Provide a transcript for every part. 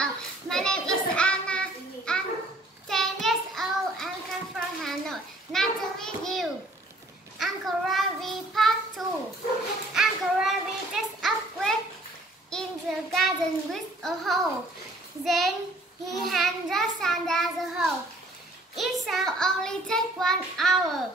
Hello, my name is Anna. I'm 10 years old. I come from Hanoi. Nice to meet you. Uncle Ravi Part 2. Uncle Ravi just upward in the garden with a hoe. Then he Santa the hoe. It shall only take one hour.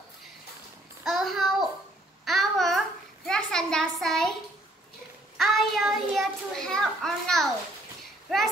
A whole hour, Santa say. Are you here to help or no? Uncle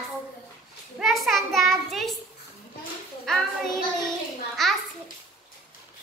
Asked. Rasanda uh, this um, only leave as,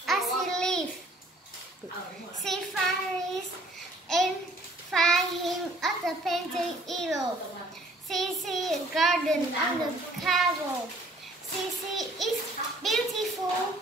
as he leave. She finds and find him at the painting eagle. She see a garden on the table. She see is beautiful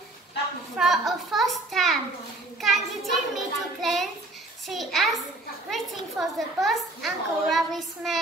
for a first time. Can you take me to plants? She asked, waiting for the bus Uncle Ravi smelled.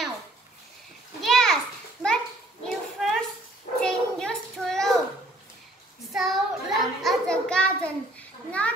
Look at the garden, not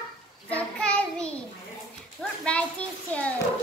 the cave. Goodbye, teacher.